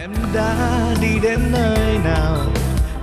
Em đã đi đến nơi nào?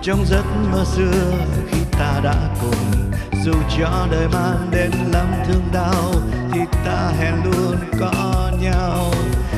Trong giấc mơ xưa khi ta đã cùng. Dù cho đời mang đến lắm thương đau, thì ta hẹn luôn có nhau.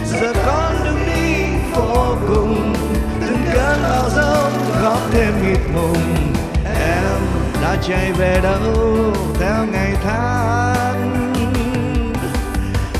Giờ con đứng đi vô cùng. Từng cơn bão giông góp thêm nghịch mùng. Em đã chạy về đâu theo ngày tháng?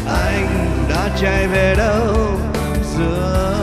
Anh đã chạy về đâu giữa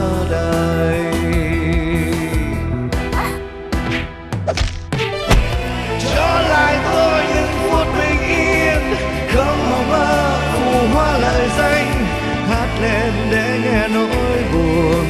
lại tôi những phút bình yên không mong mơ. Phù hoa lời danh, hát lên để nghe nỗi buồn.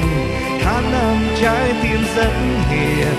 Tháng năm trái tim rất hiền,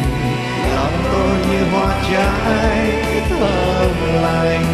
lòng tôi như hoa trái thơm lành.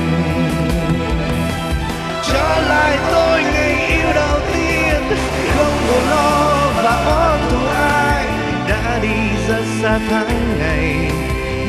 Trở lại tôi ngày yêu đầu tiên, không buồn lo và oán thù ai đã đi rất xa tháng ngày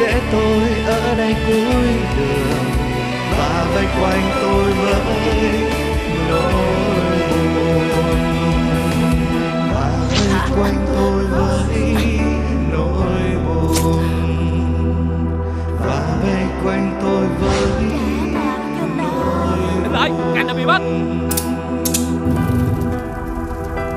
để tôi ở đây cuối đường và vây quanh tôi với nỗi buồn. Và vây quanh tôi với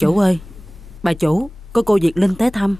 chủ ơi Bà chủ Có cô Việt Linh tới thăm.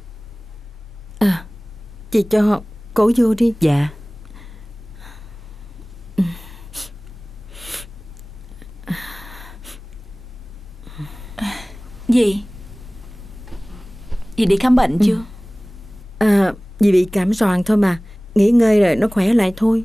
À Chị cho cổ vô đi. Dạ. Gì? Dì đi khám bệnh chưa? À Dì bị cảm soàn thôi mà. Nghỉ ngơi rồi nó khỏe lại thôi.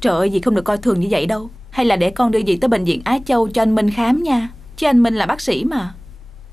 Trời ơi dì không được coi thường như vậy đâu. Hay là để con đưa dì tới bệnh viện Á Châu cho anh Minh khám nha. Chứ anh Minh là bác sĩ mà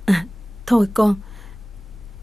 à, Thôi con.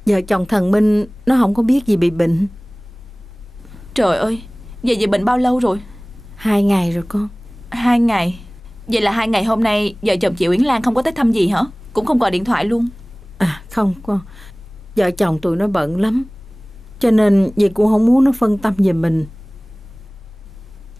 Vợ chồng thần Minh Nó không có biết gì bị bệnh. Trời ơi Vậy dì bệnh bao lâu rồi? Hai ngày rồi con. Hai ngày. Vậy là hai ngày hôm nay Vợ chồng chị Uyển Lan không có tới thăm gì hả? Cũng không gọi điện thoại luôn. À không con. Vợ chồng tụi nó bận lắm. Cho nên dì cũng không muốn nó phân tâm về mình.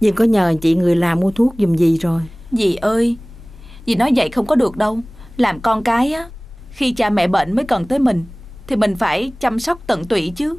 Dì có nhờ chị người làm mua thuốc giùm dì rồi. Dì ơi Dì nói vậy không có được đâu. Làm con cái á Khi cha mẹ bệnh mới cần tới mình Thì mình phải chăm sóc tận tụy chứ.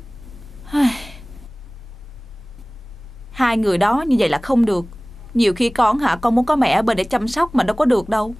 Hai người đó như vậy là không được. Nhiều khi con hả Con muốn có mẹ ở bên để chăm sóc mà đâu có được đâu.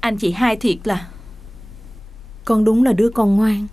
Anh chị hai thiệt là. Con đúng là đứa con ngoan.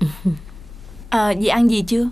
À dì ăn gì chưa?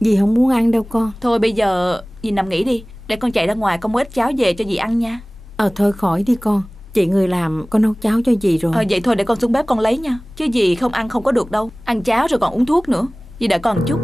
Dì không muốn ăn đâu con. Thôi bây giờ dì nằm nghỉ đi Để con chạy ra ngoài con mua ít cháo về cho dì ăn nha. Ờ thôi khỏi đi con Chị người làm con nấu cháo cho dì rồi. Ờ vậy thôi để con xuống bếp con lấy nha. Chứ dì không ăn không có được đâu. Ăn cháo rồi còn uống thuốc nữa. Dì đợi con một chút.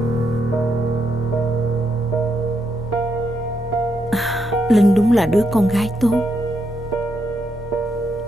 Linh đúng là đứa con gái tốt.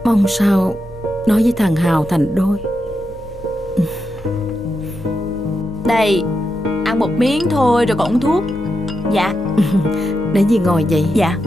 Mong sao Nói với thằng Hào thành đôi. Đây Ăn một miếng thôi rồi còn uống thuốc. Dạ. Để dì ngồi vậy. Dạ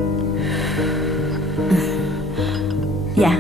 Dạ.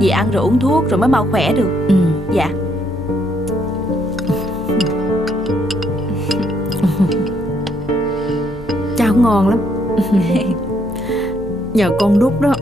Dì ăn rồi uống thuốc rồi mới mau khỏe được. Ừ. Dạ. Cháo ngon lắm. Nhờ con đút đó.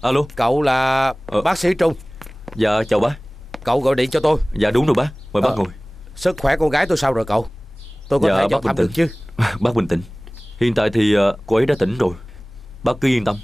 Alo Cậu là Ờ. bác sĩ Trung. Dạ chào bác. Cậu gọi điện cho tôi. Dạ đúng rồi bác. Mời bác Ờ. ngồi Sức khỏe con gái tôi sao rồi cậu? Tôi có Dạ, thể vào bình thăm tĩnh. được chứ. Bác bình tĩnh Hiện tại thì ờ, cô ấy đã tỉnh rồi. Bác cứ yên tâm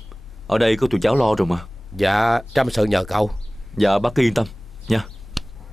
Ở đây có tụi cháu lo rồi mà. Dạ trăm sự nhờ cậu. Dạ bác cứ yên tâm nha.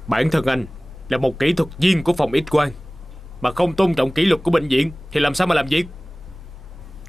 Bản thân anh là một kỹ thuật viên của phòng X quang Mà không tôn trọng kỷ luật của bệnh viện Thì làm sao mà làm việc?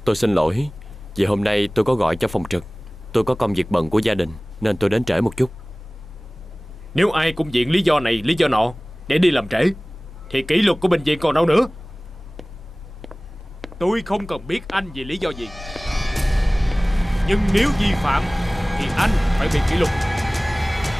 Tôi xin lỗi Vì hôm nay tôi có gọi cho phòng trực. Tôi có công việc bận của gia đình Nên tôi đến trễ một chút. Nếu ai cũng viện lý do này lý do nọ Để đi làm trễ thì kỷ luật của bệnh viện còn đâu nữa. Tôi không cần biết anh vì lý do gì. Nhưng nếu vi phạm, Thì anh phải bị kỷ luật.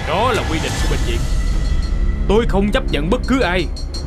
Đó là quy định của bệnh viện Tôi không chấp nhận bất cứ ai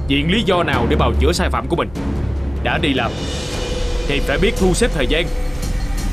Viện lý do nào để bào chữa sai phạm của mình. Đã đi làm, Thì phải biết thu xếp thời gian.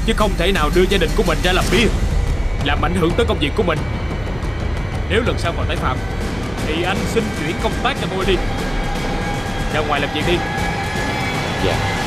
Chứ không thể nào đưa gia đình của mình ra làm bia, Làm ảnh hưởng tới công việc của mình. Nếu lần sau còn tái phạm, Thì anh xin chuyển công tác cho tôi đi. Ra ngoài làm việc đi. Dạ.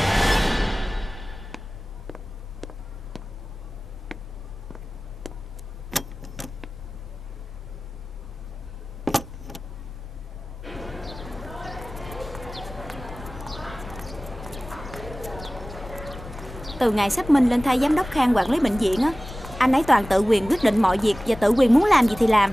Từ ngày sắp Minh lên thay giám đốc Khang quản lý bệnh viện á Anh ấy toàn tự quyền quyết định mọi việc Và tự quyền muốn làm gì thì làm.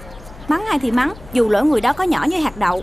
Mắng ai thì mắng Dù lỗi người đó có nhỏ như hạt đậu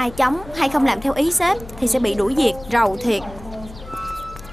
Ai chống hay không làm theo ý sếp Thì sẽ bị đuổi việc rầu thiệt.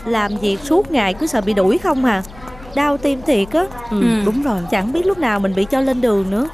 Làm việc suốt ngày cứ sợ bị đuổi không à? Đau tim thiệt á. Ừ, Ừ. đúng rồi. Chẳng biết lúc nào mình bị cho lên đường nữa.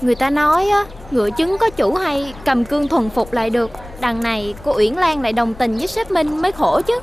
Người ta nói á, ngựa chứng có chủ hay cầm cương thuần phục lại được. Đằng này cô Uyển Lan lại đồng tình với sếp Minh mới khổ chứ.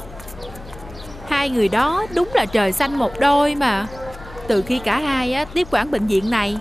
Hai người đó đúng là trời xanh một đôi mà. Từ khi cả hai á, tiếp quản bệnh viện này.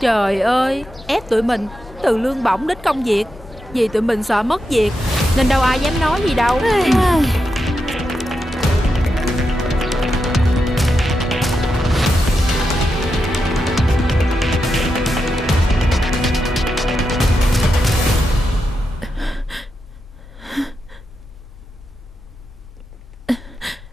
Trời ơi, ép tụi mình từ lương bổng đến công việc vì tụi mình sợ mất việc. Nên đâu ai dám nói gì đâu.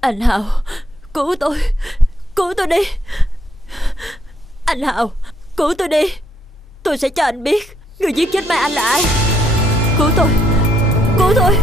Anh Hào, Cứu tôi. Cứu tôi đi. Anh Hào, Cứu tôi đi. Tôi sẽ cho anh biết Người giết chết mẹ anh là ai. Cứu tôi. Cứu tôi.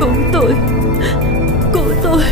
Cứu tôi. Cứu tôi.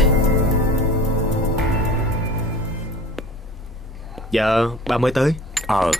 Dạ ba mới tới. Ờ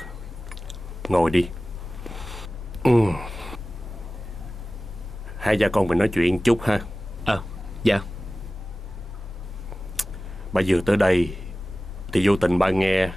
Ngồi đi. Ừ. Hai cha con mình nói chuyện chút ha. Ờ dạ. Bà vừa tới đây Thì vô tình ba nghe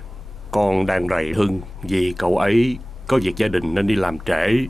Con đang rầy Hưng Vì cậu ấy có việc gia đình nên đi làm trễ.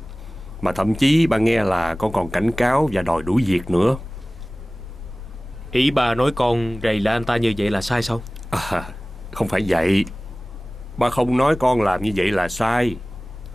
Mà thậm chí ba nghe là con còn cảnh cáo Và đòi đuổi việc nữa. Ý bà nói con rầy la anh ta như vậy là sai sao? À, Không phải vậy. Ba không nói con làm như vậy là sai.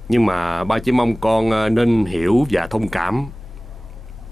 Nhưng mà ba chỉ mong con ờ, nên hiểu và thông cảm.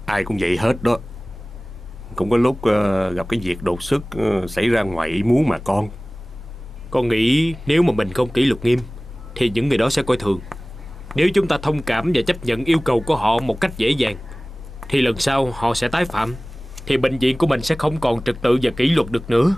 Ai cũng vậy hết đó. Cũng có lúc ờ, gặp cái việc đột xuất ờ, xảy ra ngoài ý muốn mà con Con nghĩ nếu mà mình không kỷ luật nghiêm Thì những người đó sẽ coi thường. Nếu chúng ta thông cảm và chấp nhận yêu cầu của họ một cách dễ dàng Thì lần sau họ sẽ tái phạm Thì bệnh viện của mình sẽ không còn trật tự và kỷ luật được nữa.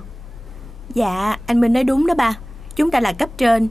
Dạ anh Minh nói đúng đó ba. Chúng ta là cấp trên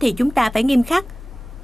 Thì chúng ta phải nghiêm khắc.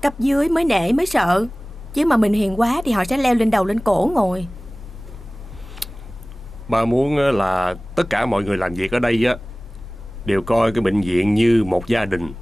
Cấp dưới mới nể mới sợ. Chứ mà mình hiền quá thì họ sẽ leo lên đầu lên cổ ngồi. Ba muốn ờ, là tất cả mọi người làm việc ở đây á Đều coi cái bệnh viện như một gia đình.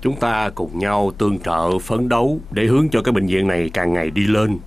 Chúng ta cùng nhau tương trợ phấn đấu Để hướng cho cái bệnh viện này càng ngày đi lên.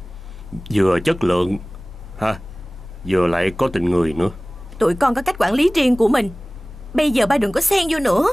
Vừa chất lượng ha Vừa lại có tình người nữa. Tụi con có cách quản lý riêng của mình. Bây giờ ba đừng có xen vô nữa.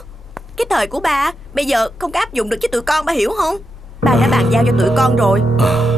Cái thời của ba Bây giờ không có áp dụng được với tụi con ba hiểu không? Ba đã bàn giao cho tụi con rồi.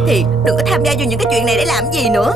Thì đừng có tham gia vô những cái chuyện này để làm gì nữa.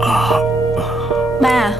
Ba Ba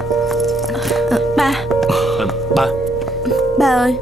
Ba ơi.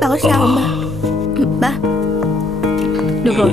Ba có sao không ba? Ba. Được rồi.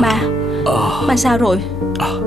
Ba. Ba sao rồi?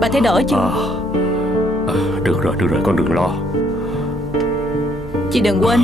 Ba thấy đỡ chưa? Ờ, Được rồi, được rồi, con đừng lo. Chị đừng quên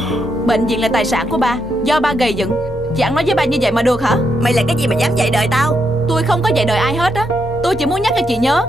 Bệnh viện là tài sản của ba Do ba gầy dựng Chị ăn nói với ba như vậy mà được hả? Mày là cái gì mà dám dạy đời tao? Tôi không có dạy đời ai hết á. Tôi chỉ muốn nhắc cho chị nhớ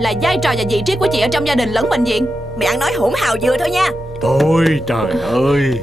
Là vai trò và vị trí của chị ở trong gia đình lẫn bệnh viện. Mày ăn nói hỗn hào vừa thôi nha. Ôi trời ơi.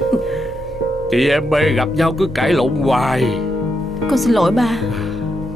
Chị em B gặp nhau cứ cãi lộn hoài. Con xin lỗi ba.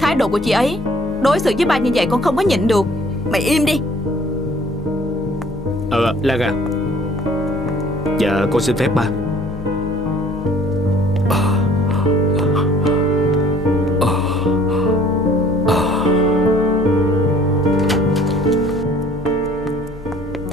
Thái độ của chị ấy Đối xử với ba như vậy con không có nhịn được. Mày im đi. Ờ Lan à Dạ con xin phép ba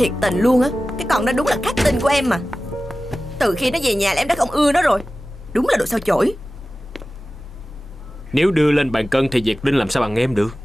Thiệt tình luôn á. Cái con đó đúng là khắc tinh của em mà. Từ khi nó về nhà là em đã không ưa nó rồi. Đúng là đồ sao chổi. Nếu đưa lên bàn cân thì Việt Linh làm sao bằng em được?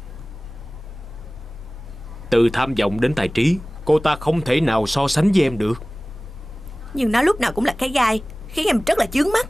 Từ tham vọng đến tài trí Cô ta không thể nào so sánh với em được. Nhưng nó lúc nào cũng là cái gai Khiến em rất là chướng mắt.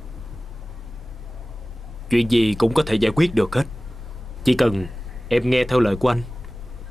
Chuyện gì cũng có thể giải quyết được hết. Chỉ cần em nghe theo lời của anh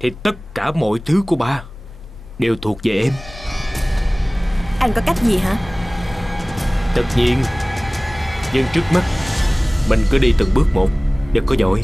Thì tất cả mọi thứ của ba Đều thuộc về em. Anh có cách gì hả? Tất nhiên. Nhưng trước mắt Mình cứ đi từng bước một Đừng có dội.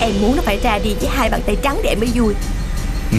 Em muốn nó phải ra đi với hai bàn tay trắng để em mới vui. Ừ.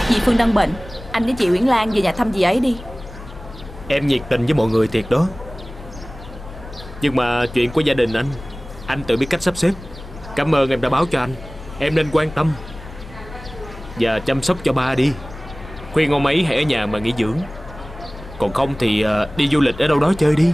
Dì Phương đang bệnh. Anh với chị Uyển Lan về nhà thăm dì ấy đi. Em nhiệt tình với mọi người thiệt đó. Nhưng mà chuyện của gia đình anh Anh tự biết cách sắp xếp. Cảm ơn em đã báo cho anh. Em nên quan tâm Và chăm sóc cho ba đi. Khuyên ông ấy hãy ở nhà mà nghỉ dưỡng. Còn không thì ờ, đi du lịch ở đâu đó chơi đi.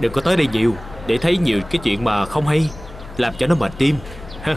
Đừng có tới đây nhiều Để thấy nhiều cái chuyện mà không hay Làm cho nó mệt tim. Ha.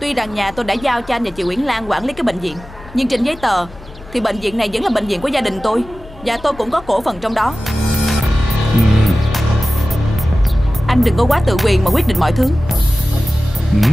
Tuy rằng nhà tôi đã giao cho anh và chị Uyển Lan quản lý cái bệnh viện Nhưng trên giấy tờ Thì bệnh viện này vẫn là bệnh viện của gia đình tôi. Và tôi cũng có cổ phần trong đó. Anh đừng có quá tự quyền mà quyết định mọi thứ. Ừ.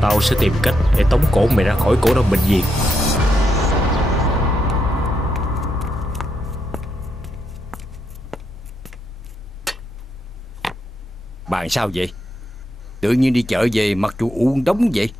Tao sẽ tìm cách để tống cổ mày ra khỏi cổ đông bệnh viện Bạn sao vậy? Tự nhiên đi chợ về mặc dù uống đống vậy.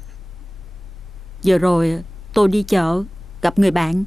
Giờ rồi tôi đi chợ Gặp người bạn.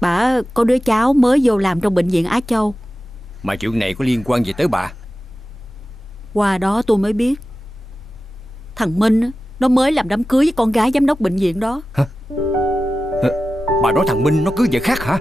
Bà có đứa cháu mới vô làm trong bệnh viện Á Châu. Mà chuyện này có liên quan gì tới bà? Qua đó tôi mới biết. Thằng Minh Nó mới làm đám cưới với con gái giám đốc bệnh viện đó. Hả? Bà nói thằng Minh nó cưới vợ khác hả?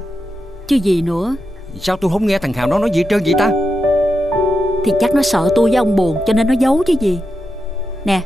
Chứ gì nữa. Sao tôi không nghe thằng Hào nó nói gì trơn vậy ta thì chắc nó sợ tôi với ông buồn, Cho nên nó giấu chứ gì. Nè,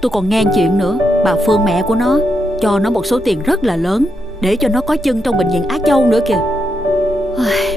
Tôi còn nghe chuyện nữa. Bà Phương mẹ của nó Cho nó một số tiền rất là lớn Để cho nó có chân trong bệnh viện Á Châu nữa kìa.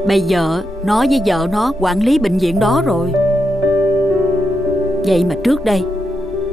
Bây giờ Nó với vợ nó quản lý bệnh viện đó rồi. Vậy mà trước đây,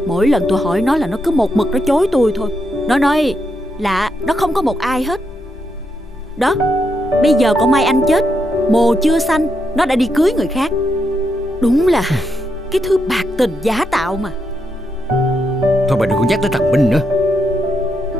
Mỗi lần tôi hỏi nó là nó cứ một mực nó chối tôi thôi. Nó nói là nó không có một ai hết. Đó, Bây giờ con Mai Anh chết, Mồ chưa xanh, Nó đã đi cưới người khác. Đúng là Cái thứ bạc tình giả tạo mà. Thôi bà đừng có nhắc tới thằng Minh nữa.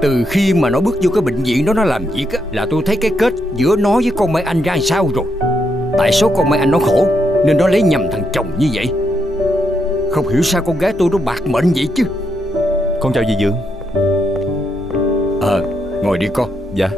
Từ khi mà nó bước vô cái bệnh viện đó nó làm việc á Là tôi thấy cái kết giữa nó với con Mai Anh ra sao rồi. Tại số con Mai Anh nó khổ Nên nó lấy nhầm thằng chồng như vậy. Không hiểu sao con gái tôi nó bạc mệnh vậy chứ. Con chào dì Dượng. Ờ ngồi đi con. Dạ.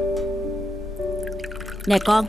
Nè con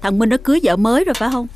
Thằng Minh nó cưới vợ mới rồi phải không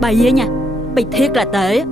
Bày á nha? Bày thiệt là tệ. Á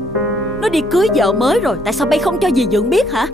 Nó đi cưới vợ mới rồi Tại sao bay không cho dì Dượng biết hả?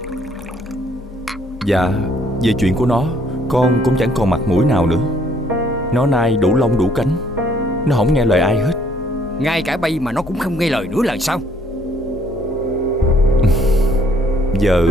Dạ Về chuyện của nó Con cũng chẳng còn mặt mũi nào nữa. Nó nay đủ lông đủ cánh. Nó không nghe lời ai hết. Ngay cả bay mà nó cũng không nghe lời nữa là sao? Giờ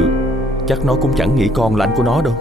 Chắc nó cũng chẳng nghĩ con là anh của nó đâu.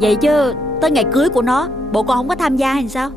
Vậy chứ Tới ngày cưới của nó Bộ con không có tham gia hay sao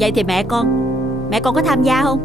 Vậy thì mẹ con Mẹ con có tham gia không?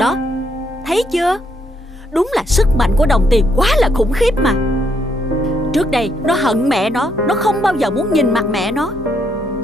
Đó, Thấy chưa? Đúng là sức mạnh của đồng tiền quá là khủng khiếp mà. Trước đây, nó hận mẹ nó Nó không bao giờ muốn nhìn mặt mẹ nó.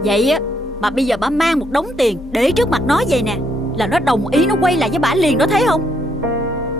Vậy á, Mà bây giờ bà mang một đống tiền Để trước mặt nó vậy nè, Là nó đồng ý nó quay lại với bà liền đó thấy không?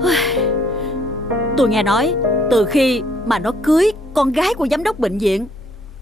Tôi nghe nói, Từ khi mà nó cưới con gái của giám đốc bệnh viện,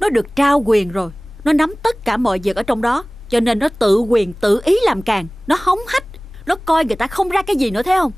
Nó được trao quyền rồi. Nó nắm tất cả mọi việc ở trong đó Cho nên nó tự quyền tự ý làm càng. Nó hống hách Nó coi người ta không ra cái gì nữa thấy không?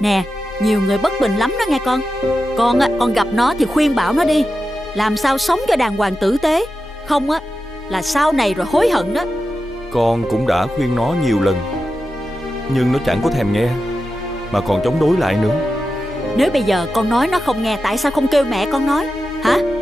Nè Nhiều người bất bình lắm đó nghe con. Con á, con gặp nó thì khuyên bảo nó đi. Làm sao sống cho đàng hoàng tử tế? Không á Là sau này rồi hối hận đó. Con cũng đã khuyên nó nhiều lần Nhưng nó chẳng có thèm nghe Mà còn chống đối lại nữa. Nếu bây giờ con nói nó không nghe Tại sao không kêu mẹ con nói? Hả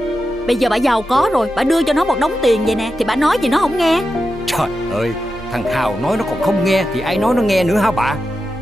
Bây giờ bà giàu có rồi Bà đưa cho nó một đống tiền vậy nè Thì bà nói gì nó không nghe. Trời ơi Thằng Hào nói nó còn không nghe Thì ai nói nó nghe nữa hả bà?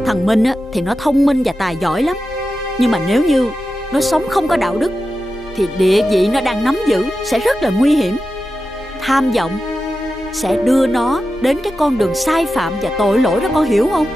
Thằng Minh á, thì nó thông minh và tài giỏi lắm. Nhưng mà nếu như Nó sống không có đạo đức Thì địa vị nó đang nắm giữ Sẽ rất là nguy hiểm. Tham vọng Sẽ đưa nó đến cái con đường sai phạm Và tội lỗi đó con hiểu không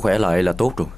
khỏe lại là tốt rồi.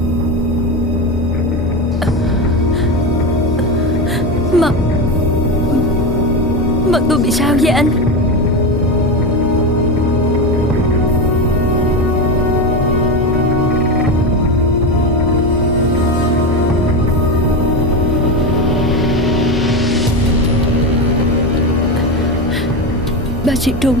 Bác Trung.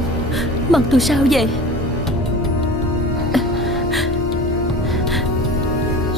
Mặt tôi sao vậy?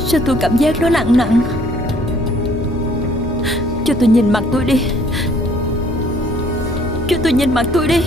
Sao tôi cảm giác nó nặng nặng Cho tôi nhìn mặt tôi đi. Cho tôi nhìn mặt tôi đi.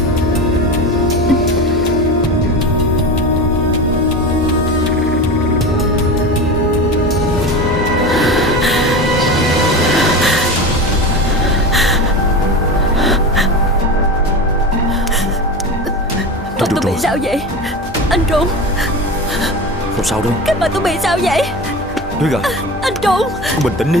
Tuyết à Anh Trung. Cô bình tĩnh đi.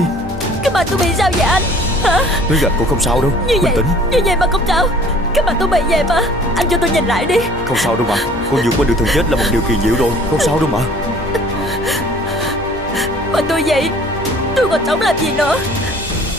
Cái mặt tôi bị sao vậy anh? Hả? Tuyết à cô không sao đâu. Như Bình vậy tĩnh. Như vậy mà không sao. Cái mặt tôi bị vậy mà Anh cho tôi nhìn lại đi. Không sao đâu mà. Cô vượt qua được thần chết là một điều kỳ diệu rồi. Không sao đâu mà. Mà tôi vậy Tôi còn sống làm gì nữa?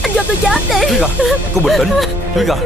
Anh cho tôi chết đi. Tuyết à Cô bình tĩnh. Tuyết à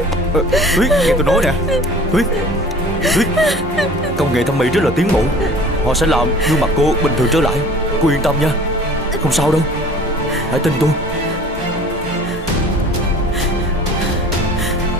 Tuyết nghe tôi nói nè. Tuyết Tuyết Công nghệ thẩm mỹ rất là tiến bộ. Họ sẽ làm gương mặt cô bình thường trở lại. Cô yên tâm nha Không sao đâu. Hãy tin tôi.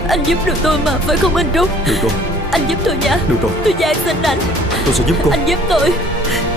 Anh giúp được tôi mà Phải không anh Trung Được rồi. Anh giúp tôi nha. Được rồi. Tôi van xin anh Tôi sẽ giúp cô. Anh giúp tôi.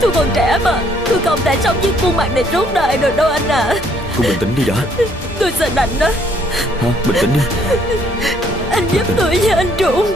Tôi còn trẻ mà. Tôi không thể sống với khuôn mặt này suốt đời được đâu anh à Cô bình tĩnh đi đã. Tôi sợ lạnh đó Hả? Bình tĩnh đi. Anh giúp tôi nha anh Trung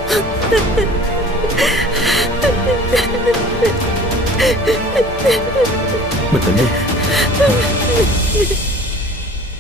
Bình tĩnh đi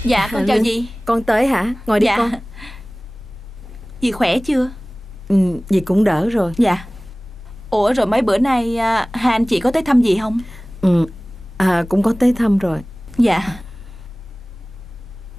Dạ con chào Linh? dì Con tới hả? Ngồi đi Dạ. con. Dì khỏe chưa Ừ, dì cũng đỡ rồi. Dạ Ủa rồi mấy bữa nay à, Hai anh chị có tới thăm dì không Ừ, à, cũng có tới thăm rồi. Dạ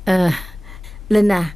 À, Linh à,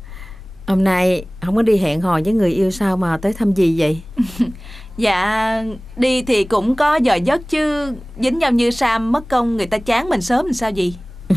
hôm nay không có đi hẹn hò với người yêu sao mà tới thăm gì vậy? Dạ Đi thì cũng có giờ giấc chứ Dính nhau như Sam mất công Người ta chán mình sớm làm sao gì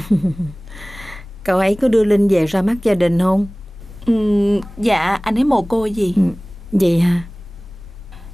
Cậu ấy có đưa Linh về ra mắt gia đình không? ừ, Dạ anh ấy mồ côi gì Vậy hả?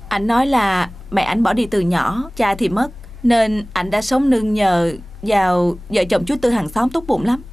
Anh nói là mẹ anh bỏ đi từ nhỏ Cha thì mất Nên anh đã sống nương nhờ Vào vợ chồng chú Tư hàng xóm tốt bụng lắm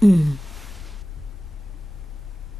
Ừ.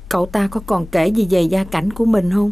Cậu ta có còn kể gì về gia cảnh của mình không?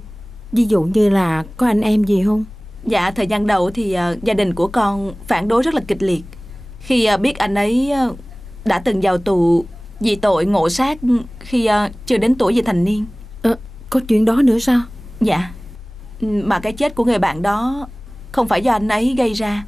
Ví dụ như là có anh em gì không? Dạ thời gian đầu thì ờ, gia đình của con phản đối rất là kịch liệt Khi ờ, biết anh ấy ờ, đã từng vào tù vì tội ngộ sát khi ờ, chưa đến tuổi vị thành niên Ờ, có chuyện đó nữa sao? Dạ Mà cái chết của người bạn đó không phải do anh ấy gây ra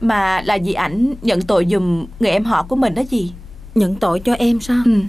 Mà là vì ảnh nhận tội dùm người em họ của mình đó gì Nhận tội cho em sao? Ừ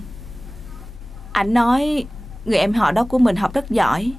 Ảnh nói người em họ đó của mình học rất giỏi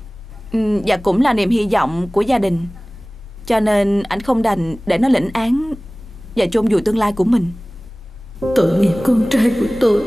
Và cũng là niềm hy vọng của gia đình. Cho nên ảnh không đành để nó lĩnh án Và chôn vùi tương lai của mình. Tội nghiệp con trai của tôi.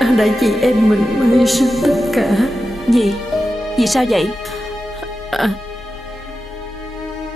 Đã vì em mình mà hy sinh tất cả. Gì? Vì sao vậy? à,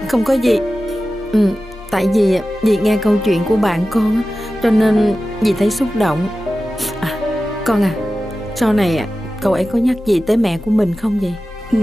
Không có gì. Ừ, Tại vì vì nghe câu chuyện của bạn con Cho nên dì thấy xúc động. À, Con à Sau này à, cậu ấy có nhắc gì tới mẹ của mình không vậy ừ,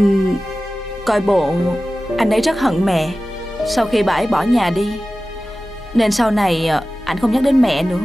Coi bộ anh ấy rất hận mẹ. Sau khi bà ấy bỏ nhà đi Nên sau này ờ, ảnh không nhắc đến mẹ nữa.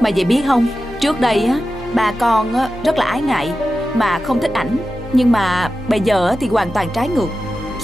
Mà vậy biết không Trước đây á Bà con á, rất là ái ngại Mà không thích ảnh. Nhưng mà bây giờ á, thì hoàn toàn trái ngược.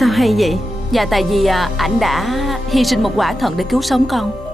Sao hay vậy? Dạ tại vì à, ảnh đã hy sinh một quả thận để cứu sống con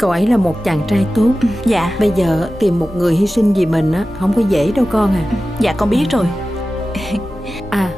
cậu ấy là một chàng trai tốt. Ừ, dạ. Bây giờ tìm một người hy sinh vì mình á không có dễ đâu con à. Ừ, dạ con biết rồi. À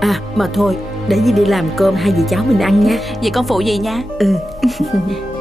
à mà thôi để gì đi làm cơm hai vị cháu mình ăn nha. Vậy con phụ gì nha? Ừ.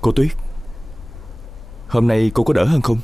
Cô Tuyết Hôm nay cô có đỡ hơn không?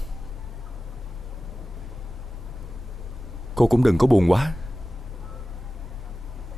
Cô cũng đừng có buồn quá.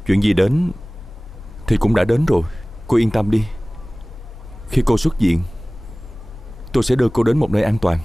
Chuyện gì đến Thì cũng đã đến rồi. Cô yên tâm đi. Khi cô xuất viện, Tôi sẽ đưa cô đến một nơi an toàn.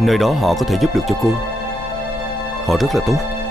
Nơi đó họ có thể giúp được cho cô. Họ rất là tốt.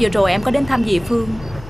Vừa rồi em có đến thăm dì Phương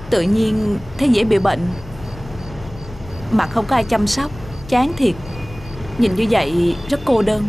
Tự nhiên thấy dễ bị bệnh. Mà không có ai chăm sóc Chán thiệt. Nhìn như vậy rất cô đơn.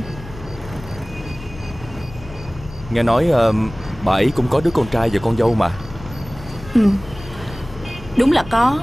Nghe nói uh, bà ấy cũng có đứa con trai và con dâu mà. Ừ Đúng là có.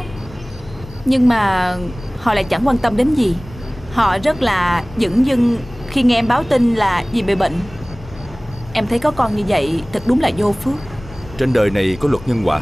Nhưng mà họ lại chẳng quan tâm đến gì. Họ rất là dửng dưng khi nghe em báo tin là dì bị bệnh. Em thấy có con như vậy thật đúng là vô phước Trên đời này có luật nhân quả.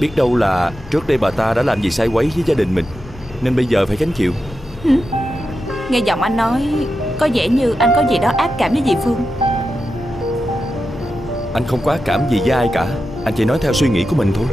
Biết đâu là trước đây bà ta đã làm gì sai quấy với gia đình mình Nên bây giờ phải gánh chịu? Nghe giọng anh nói Có vẻ như anh có gì đó ác cảm với dì Phương. Anh không có ác cảm gì với ai cả Anh chỉ nói theo suy nghĩ của mình thôi.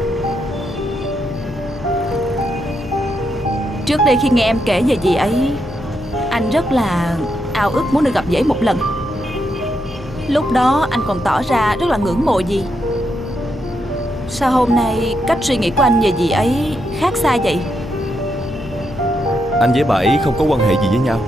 Trước đây khi nghe em kể về dì ấy Anh rất là ao ước muốn được gặp dễ một lần Lúc đó anh còn tỏ ra rất là ngưỡng mộ dì Sao hôm nay cách suy nghĩ của anh về dì ấy khác xa vậy? Anh với bà ấy không có quan hệ gì với nhau.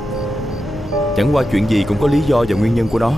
Chẳng qua chuyện gì cũng có lý do và nguyên nhân của nó.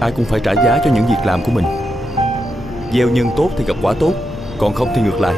Ai cũng phải trả giá cho những việc làm của mình. Gieo nhân tốt thì gặp quả tốt Còn không thì ngược lại.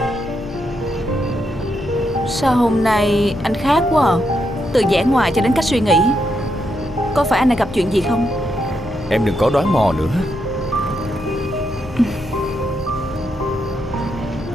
Sao hôm nay anh khác quá à? Từ vẻ ngoài cho đến cách suy nghĩ Có phải anh đã gặp chuyện gì không? Em đừng có đoán mò nữa.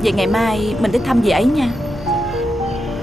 Vậy ngày mai mình đến thăm dì ấy nha.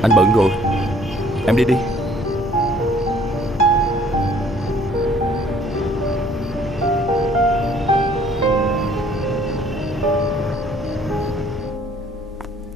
Anh bận rồi. Em đi đi.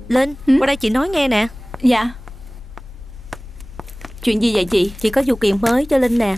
Linh, qua đây chị nói nghe nè. Dạ. Chuyện gì vậy chị? Chị có vụ kiện mới cho Linh nè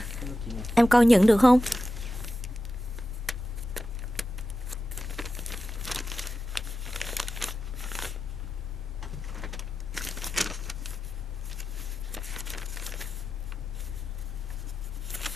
Em coi nhận được không?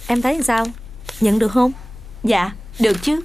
Em thấy sao? Nhận được không? Dạ, được chứ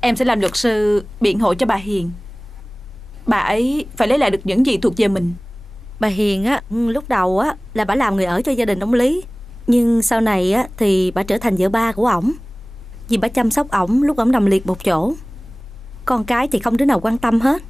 Em sẽ làm luật sư biện hộ cho bà Hiền Bà ấy phải lấy lại được những gì thuộc về mình Bà Hiền á, lúc đầu á là bà làm người ở cho gia đình ông Lý nhưng sau này á thì bà trở thành vợ ba của ổng. Vì bà chăm sóc ổng lúc ổng nằm liệt một chỗ. Con cái thì không đứa nào quan tâm hết.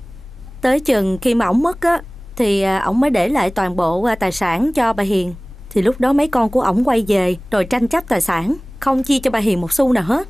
Tới chừng khi mà ổng mất á Thì à, ổng mới để lại toàn bộ à, tài sản cho bà Hiền. Thì lúc đó mấy con của ổng quay về Rồi tranh chấp tài sản Không chia cho bà Hiền một xu nào hết.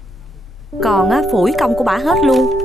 Còn á, phủi công của bà hết luôn.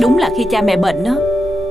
Đúng là khi cha mẹ bệnh á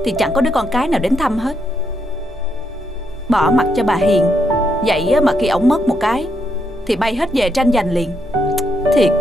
Thì chẳng có đứa con cái nào đến thăm hết. Bỏ mặt cho bà Hiền. Vậy mà khi ổng mất một cái Thì bay hết về tranh giành liền. Thiệt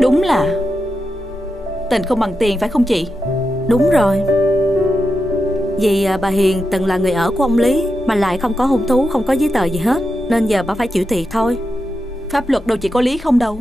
Đúng là Tình không bằng tiền phải không chị? Đúng rồi. Vì à, bà Hiền từng là người ở của ông Lý Mà lại không có hôn thú, không có giấy tờ gì hết Nên giờ bà phải chịu thiệt thôi. Pháp luật đâu chỉ có lý không đâu.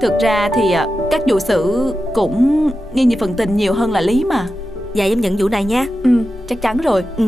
Thực ra thì à, các vụ xử cũng nghiêng về phần tình nhiều hơn là lý mà. Dạ em nhận vụ này nha. Ừ, chắc chắn rồi. Ừ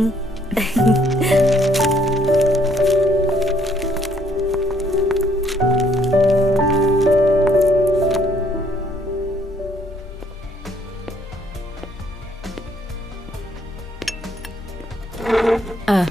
À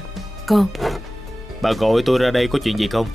con. Bà gọi tôi ra đây có chuyện gì không?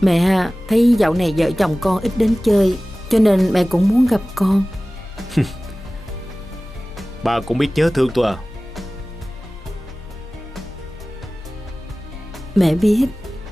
Mẹ thấy dạo này vợ chồng con ít đến chơi Cho nên mẹ cũng muốn gặp con. Bà cũng biết nhớ thương tôi à Mẹ biết,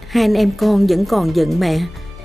Hai anh em con vẫn còn giận mẹ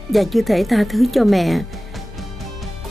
Và chưa thể tha thứ cho mẹ.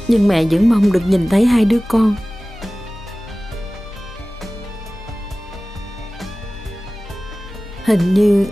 Nhưng mẹ vẫn mong được nhìn thấy hai đứa con. Hình như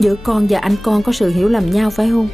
giữa con và anh con có sự hiểu lầm nhau, phải không?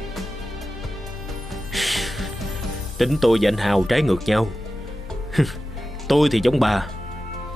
Tính tôi và anh Hào trái ngược nhau. Tôi thì giống bà,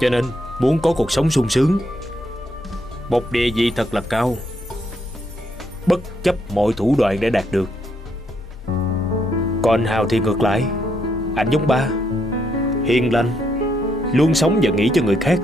Cho nên muốn có cuộc sống sung sướng. Một địa vị thật là cao. Bất chấp mọi thủ đoạn để đạt được. Còn Hào thì ngược lại. Anh giống ba, Hiền lành, Luôn sống và nghĩ cho người khác.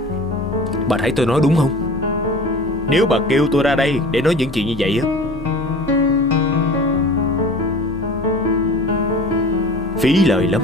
Bà thấy tôi nói đúng không? Nếu bà kêu tôi ra đây để nói những chuyện như vậy á. Phí lời lắm.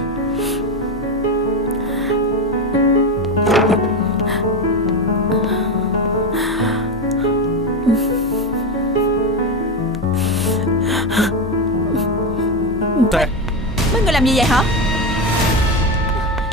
Làm gì vậy hả?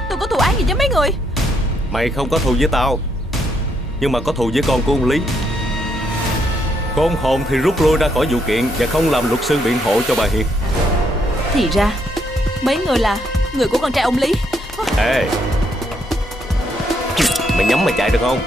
Tôi có thù án gì với mấy người? Mày không có thù với tao Nhưng mà có thù với con của ông Lý. Con hồn thì rút lui ra khỏi vụ kiện Và không làm luật sư biện hộ cho bà Hiền. Thì ra Mấy người là người của con trai ông Lý. Ê! Mày nhắm mày chạy được không?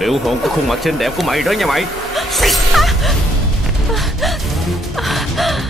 Liệu hồn cái khuôn mặt xinh đẹp của mày đó nha mày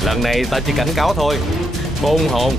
Lần này ta chỉ cảnh cáo thôi. Bôn hồn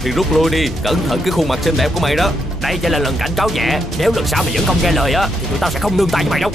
Thì rút lui đi. Cẩn thận cái khuôn mặt xinh đẹp của mày đó. Đây chỉ là lần cảnh cáo nhẹ. Nếu lần sau mày vẫn không nghe lời á Thì tụi tao sẽ không nương tay với mày đâu.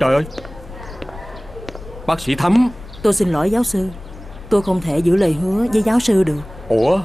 Trời ơi. Bác sĩ Thắm Tôi xin lỗi giáo sư. Tôi không thể giữ lời hứa với giáo sư được. Ủa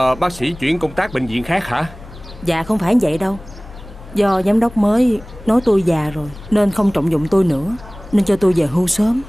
à, Bác sĩ chuyển công tác bệnh viện khác hả? Dạ không phải vậy đâu. Do giám đốc mới nói tôi già rồi Nên không trọng dụng tôi nữa Nên cho tôi về hưu sớm.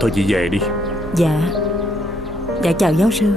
Thôi chị về đi. Dạ. Dạ chào giáo sư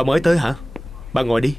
Ba mới tới hả? Ba ngồi đi.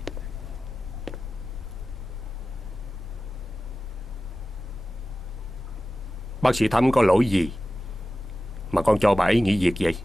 Bác sĩ Thắm có lỗi gì Mà con cho bà ấy nghỉ việc vậy?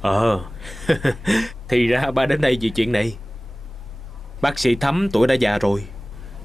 Ờ. Thì ra ba đến đây vì chuyện này. Bác sĩ Thắm tuổi đã già rồi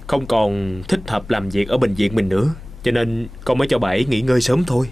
Không còn thích hợp làm việc ở bệnh viện mình nữa Cho nên con mới cho bà ấy nghỉ ngơi sớm thôi.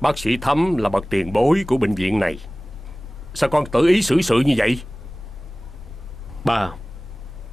Bác sĩ Thắm là bậc tiền bối của bệnh viện này. Sao con tự ý xử sự như vậy Ba,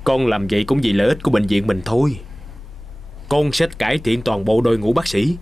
Con làm vậy cũng vì lợi ích của bệnh viện mình thôi. Con sẽ cải thiện toàn bộ đội ngũ bác sĩ.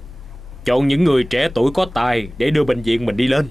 Chọn những người trẻ tuổi có tài Để đưa bệnh viện mình đi lên.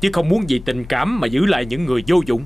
Chứ không muốn vì tình cảm mà giữ lại những người vô dụng.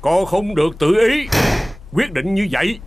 Con không được tự ý. Quyết định như vậy.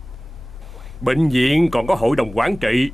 Bệnh viện còn có hội đồng quản trị.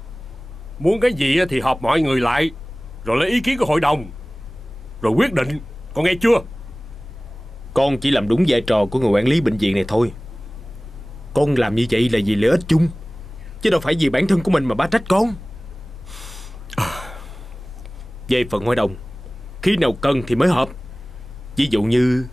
Muốn cái gì thì họp mọi người lại, Rồi lấy ý kiến của hội đồng. Rồi quyết định. Con nghe chưa? Con chỉ làm đúng vai trò của người quản lý bệnh viện này thôi. Con làm như vậy là vì lợi ích chung, Chứ đâu phải vì bản thân của mình mà bá trách con. Về phần hội đồng, Khi nào cần thì mới họp. Ví dụ như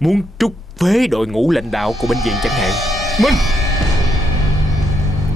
Muốn trút phế đội ngũ lãnh đạo của bệnh viện chẳng hạn. Minh!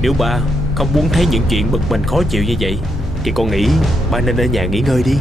Nếu ba không muốn thấy những chuyện bực mình khó chịu như vậy, Thì con nghĩ ba nên ở nhà nghỉ ngơi đi.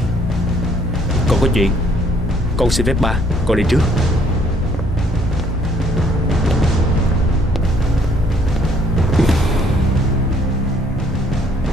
Còn có chuyện con xin phép ba Con đi trước.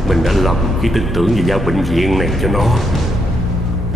Mình đã lầm khi tin tưởng về giao bệnh viện này cho nó.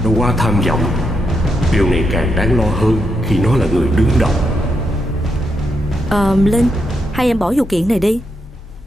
Nó quá tham vọng. Điều này càng đáng lo hơn khi nó là người đứng đầu. Ờ, Linh, hay em bỏ vụ kiện này đi.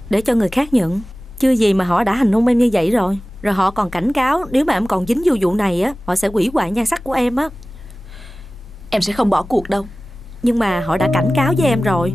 Để cho người khác nhận. Chưa gì mà họ đã hành hung em như vậy rồi. Rồi họ còn cảnh cáo Nếu mà em còn dính vô vụ này á Họ sẽ hủy hoại nhan sắc của em á Em sẽ không bỏ cuộc đâu. Nhưng mà họ đã cảnh cáo với em rồi.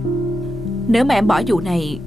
Nếu mà em bỏ vụ này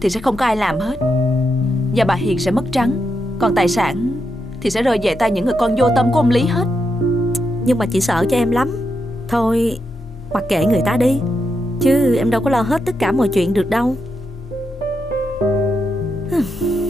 Thì sẽ không có ai làm hết. Và bà Hiền sẽ mất trắng. Còn tài sản Thì sẽ rơi về tay những người con vô tâm của ông Lý hết. Nhưng mà chị sợ cho em lắm. Thôi mặc kệ người ta đi. Chứ em đâu có lo hết tất cả mọi chuyện được đâu.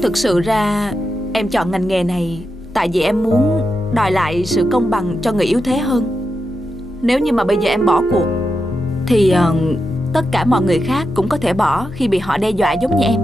Thực sự ra Em chọn ngành nghề này Tại vì em muốn đòi lại sự công bằng cho người yếu thế hơn Nếu như mà bây giờ em bỏ cuộc Thì ờ, tất cả mọi người khác cũng có thể bỏ Khi bị họ đe dọa giống như em.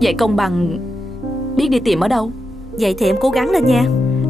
Vậy công bằng biết đi tìm ở đâu? Vậy thì em cố gắng lên nha.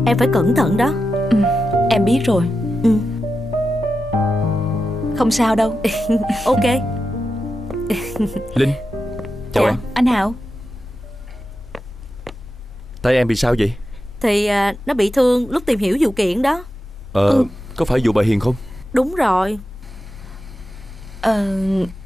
Em phải cẩn thận đó. Ừ, Em biết rồi. Ừ. Không sao đâu. Ok. Linh Chào Dạ, em. Anh Hảo Tay em bị sao vậy? Thì à, nó bị thương lúc tìm hiểu vụ kiện đó. Ờ Có phải vụ bà Hiền không? Đúng rồi. Ờ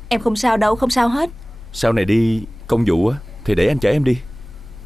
Em không sao đâu không sao hết. Sau này đi công vụ á Thì để anh chở em đi.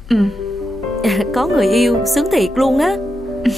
Ừ. Có người yêu sướng thiệt luôn á.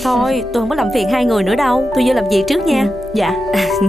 Thôi tôi không có làm phiền hai người nữa đâu. Tôi vô làm việc trước nha. Dạ.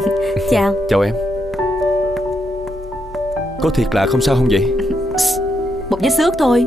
Chào. Chào em. Có thiệt là không sao không vậy? Một vết xước thôi.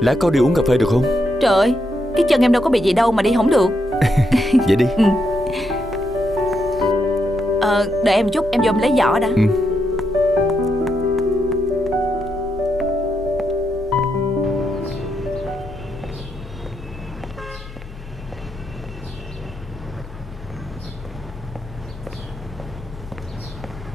Lát có đi uống cà phê được không? Trời ơi Cái chân em đâu có bị gì đâu mà đi không được. Vậy đi Ờ đợi em chút em vô em lấy giỏ đã. Ừ.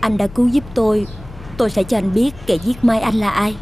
Anh đã cứu giúp tôi. Tôi sẽ cho anh biết kẻ giết Mai Anh là ai.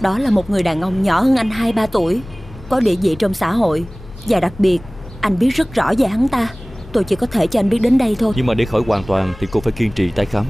Đó là một người đàn ông nhỏ hơn anh 2-3 tuổi Có địa vị trong xã hội. Và đặc biệt Anh biết rất rõ về hắn ta. Tôi chỉ có thể cho anh biết đến đây thôi. Nhưng mà để khỏi hoàn toàn thì cô phải kiên trì tái khám.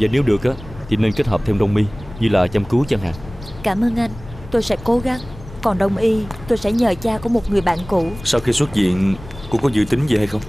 Và nếu được á thì nên kết hợp thêm đông y Như là chăm cứu chẳng hạn. Cảm ơn anh. Tôi sẽ cố gắng. Còn đông y Tôi sẽ nhờ cha của một người bạn cũ. Sau khi xuất viện Cô có dự tính gì hay không?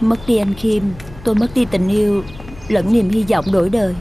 Mất đi anh Khiêm Tôi mất đi tình yêu Lẫn niềm hy vọng đổi đời.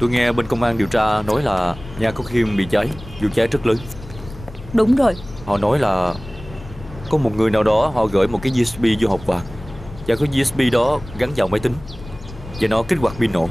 Tôi nghe bên công an điều tra nói là Nhà có Khiêm bị cháy Vụ cháy rất lớn Đúng rồi. Họ nói là Có một người nào đó họ gửi một cái USB vô hộp quà. Và cái USB đó gắn vào máy tính. Và nó kích hoạt pin nổ.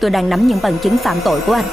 Tôi đang nắm những bằng chứng phạm tội của anh.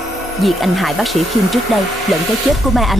Việc anh hại bác sĩ Khiêm trước đây Lẫn cái chết của Mai Anh.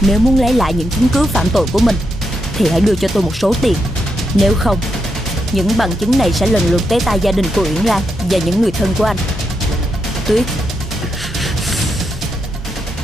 Nếu muốn lấy lại những chứng cứ phạm tội của mình Thì hãy đưa cho tôi một số tiền nếu không, Những bằng chứng này sẽ lần lượt tới tay gia đình của Uyển Lan Và những người thân của anh. Tuyết.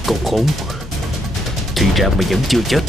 Con khốn. Thì ra mày vẫn chưa chết.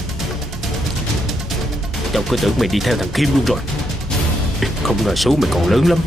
Tao cứ tưởng mày đi theo thằng Kim luôn rồi. Không ngờ số mày còn lớn lắm.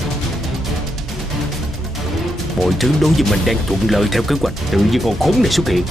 Mọi thứ đối với mình đang thuận lợi theo kế hoạch Tự nhiên con khốn này xuất hiện.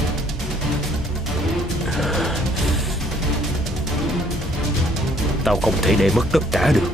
Sao không thể để mất tất cả được?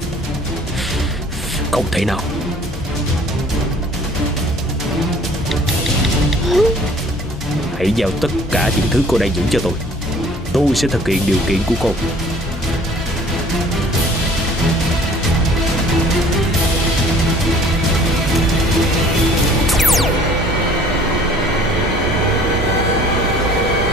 Không thể nào. Hãy giao tất cả những thứ cô đang giữ cho tôi. Tôi sẽ thực hiện điều kiện của cô.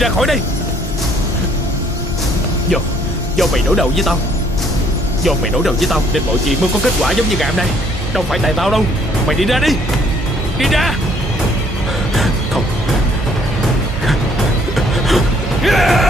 Ra khỏi đây. Do Do mày đối đầu với tao. Do mày đối đầu với tao Nên mọi chuyện mới có kết quả giống như ngày hôm nay. Đâu phải tại tao đâu. Mày đi ra đi. Đi ra. Không. Yeah!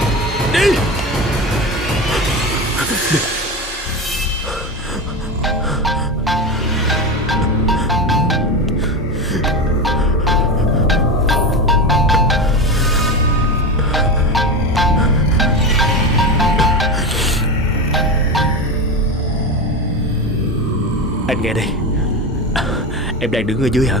Em đang đứng ở dưới hả?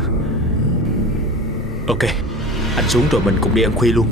Ok. Anh xuống rồi mình cùng đi ăn khuya luôn.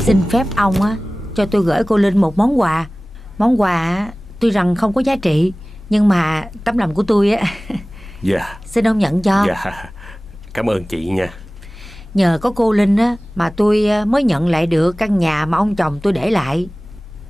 Xin phép ông á cho tôi gửi cô Linh một món quà. Món quà á, tuy rằng không có giá trị nhưng mà tấm lòng của tôi á. Dạ. Xin ông nhận cho. Dạ Cảm ơn chị nha Nhờ có cô Linh á mà tôi á, mới nhận lại được căn nhà mà ông chồng tôi để lại.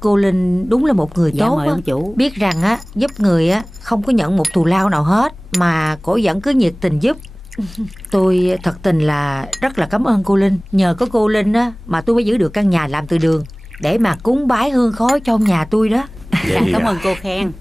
Cô Linh đúng là một người Dạ, tốt mời á. ông chủ. biết rằng á giúp người á không có nhận một thù lao nào hết mà cổ vẫn cứ nhiệt tình giúp. Tôi thật tình là rất là cảm ơn cô Linh. Nhờ có cô Linh á mà tôi mới giữ được căn nhà làm từ đường để mà cúng bái hương khói trong nhà tôi đó. Dạ, cảm ơn cô khen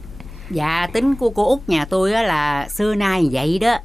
Dạ tính của cô út nhà tôi á là xưa nay vậy đó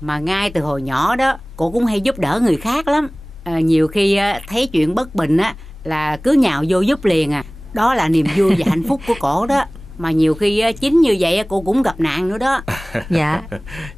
Mà ngay từ hồi nhỏ đó Cô cũng hay giúp đỡ người khác lắm. À, Nhiều khi á, thấy chuyện bất bình á Là cứ nhào vô giúp liền à. Đó là niềm vui và hạnh phúc của cổ đó. Mà nhiều khi á, chính như vậy á, cô cũng gặp nạn nữa đó. Dạ.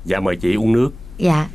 Dạ mời chị uống nước. Dạ.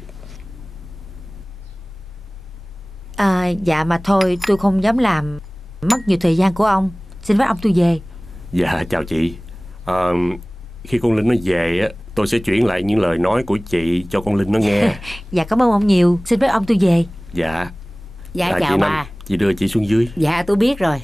À, Dạ mà thôi tôi không dám làm. Mất nhiều thời gian của ông. Xin phép ông tôi về. Dạ chào chị. À, Khi con Linh nó về á Tôi sẽ chuyển lại những lời nói của chị cho con Linh nó nghe. Dạ cảm ơn ông nhiều. Xin phép ông tôi về. Dạ. Dạ Dạ, chào chị bà. Năm, Chị đưa chị xuống dưới. Dạ tôi biết rồi.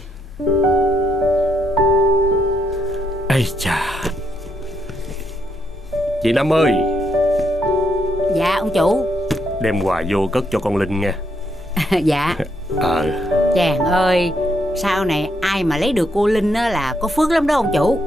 Ây chà. Chị Năm ơi. Dạ ông chủ. Đem quà vô cất cho con Linh nha Dạ. Ờ. Chàng ơi Sau này ai mà lấy được cô Linh á là có phước lắm đó ông chủ.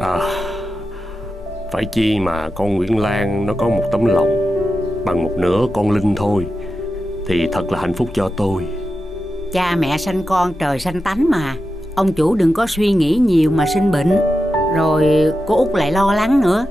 À Phải chi mà con Nguyễn Lan Nó có một tấm lòng Bằng một nửa con Linh thôi Thì thật là hạnh phúc cho tôi. Cha mẹ sanh con trời sanh tánh mà. Ông chủ đừng có suy nghĩ nhiều mà sinh bệnh. Rồi cô út lại lo lắng nữa.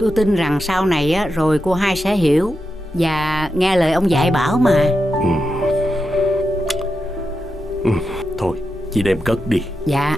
Tôi tin rằng sau này á, rồi cô hai sẽ hiểu Và nghe lời ông dạy bảo mà. Ừ, Thôi chị đem cất đi. Dạ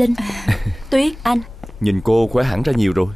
Linh. Tuyết anh. Nhìn cô khỏe hẳn ra nhiều rồi.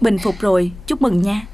Bình phục rồi Chúc mừng nha.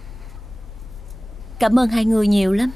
Cảm ơn hai người nhiều lắm.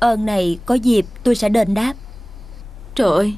Ơn này có dịp tôi sẽ đền đáp. Trời ơi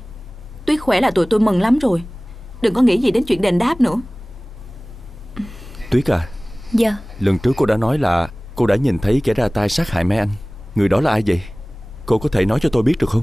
Tuyết khỏe là tụi tôi mừng lắm rồi. Đừng có nghĩ gì đến chuyện đền đáp nữa. Tuyết à Dạ. Lần trước cô đã nói là Cô đã nhìn thấy kẻ ra tay sát hại mấy anh. Người đó là ai vậy? Cô có thể nói cho tôi biết được không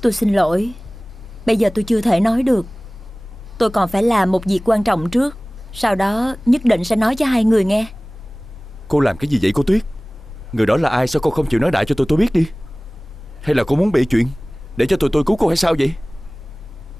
Tôi xin lỗi. Bây giờ tôi chưa thể nói được. Tôi còn phải làm một việc quan trọng trước. Sau đó nhất định sẽ nói cho hai người nghe. Cô làm cái gì vậy cô Tuyết? Người đó là ai? Sao cô không chịu nói đại cho tôi tôi biết đi? Hay là cô muốn bị chuyện Để cho tụi tôi cứu cô hay sao vậy?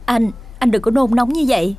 Anh, anh đừng có nôn nóng như vậy.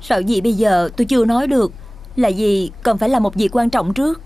Sợ gì bây giờ tôi chưa nói được Là vì cần phải làm một việc quan trọng trước.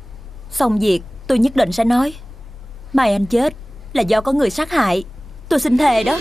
Xong việc tôi nhất định sẽ nói. Mai anh chết là do có người sát hại Tôi xin thề đó.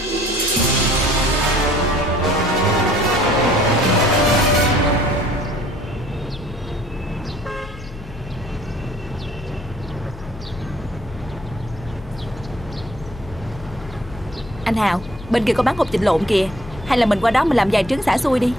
Anh Hào Bên kia có bán hộp thịt lộn kìa. Hay là mình qua đó mình làm vài trứng xả xui đi.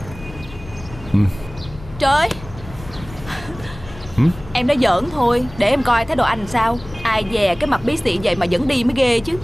Ừ. Trời. Ơi Ừ? Em nói giỡn thôi Để em coi thái độ anh sao. Ai dè cái mặt bí xị vậy mà vẫn đi mới ghê chứ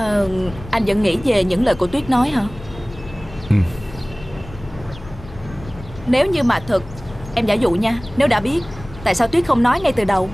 Ờ, anh vẫn nghĩ về những lời của Tuyết nói hả? Ừ. Nếu như mà thật Em giả dụ nha Nếu đã biết Tại sao Tuyết không nói ngay từ đầu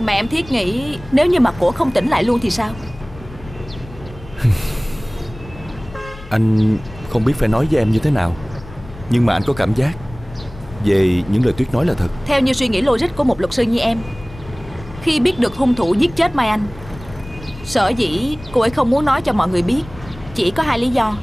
Mà em thiết nghĩ Nếu như mà cổ không tỉnh lại luôn thì sao Anh không biết phải nói với em như thế nào Nhưng mà anh có cảm giác Về những lời Tuyết nói là thật Theo như suy nghĩ logic của một luật sư như em Khi biết được hung thủ giết chết Mai Anh Sở dĩ cô ấy không muốn nói cho mọi người biết, Chỉ có hai lý do.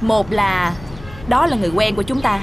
Một là Đó là người quen của chúng ta.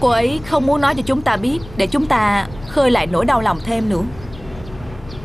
Cô ấy không muốn nói cho chúng ta biết Để chúng ta khơi lại nỗi đau lòng thêm nữa.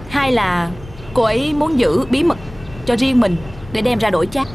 Hai là Cô ấy muốn giữ bí mật cho riêng mình Để đem ra đổi chắc.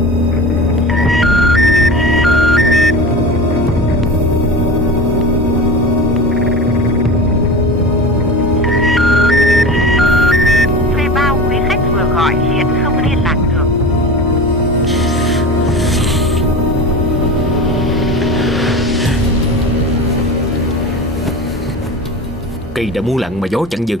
Đã muốn lặng mà gió chẳng dừng.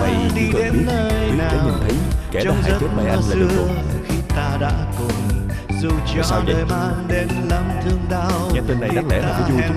Mày chỉ cần biết Tuyết đã nhìn thấy kẻ đã hại chết mẹ anh là được rồi. khi ta đã cùng dù cho sao vậy? đời mang đến lắm thương đau Nghe tin này đáng lẽ là phải vui chứ.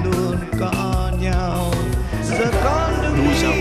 Vui sao?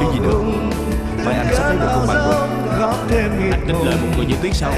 Chứ gì nữa? Mai anh sắp thấy một con bạn rồi Anh. Tin lời một người như Tuyết sao?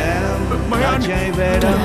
Mai anh. chạy về đâu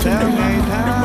theo ngày tháng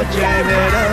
Đã chạy về đâu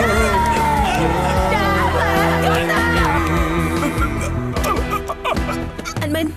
Anh Minh.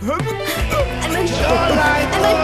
Anh Minh Trở lại Anh Minh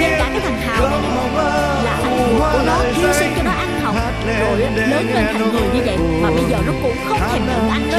Ngay cả cái thằng Hào. này Là anh của nó hy sinh cho nó ăn học Rồi lớn lên thành người như vậy Mà bây giờ nó cũng không thèm nhận anh nữa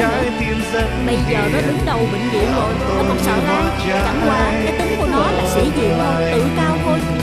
nữa. Bây giờ nó đứng đầu bệnh viện rồi Nó còn sợ ai. Chẳng qua cái tính của nó là sĩ diện thôi Tự cao thôi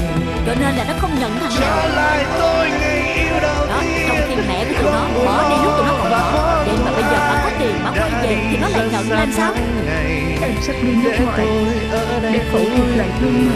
Cho nên là nó không nhận thằng Hào Đó, trong khi mẹ của tụi nó bỏ đi lúc tụi nó còn nhỏ. Vậy mà bây giờ bà có tiền bà quay về Thì nó lại nhận lên sao? Em sắp đi nước ngoài Để khẩu việc lại thương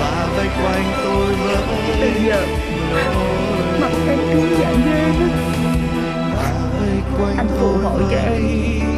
Và vây quanh tôi vẫn Bây giờ Mặt em trướng dạ ghê đó Anh phụ hộ cho em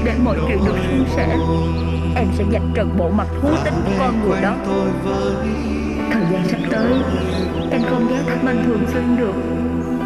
Để mọi chuyện được suôn sẻ. Em sẽ dạch trần bộ mặt thú tính của con người đó Thời gian sắp tới. Em không ghé thăm anh thường xuyên được.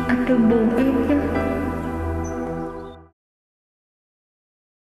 Anh đừng buồn em nhé.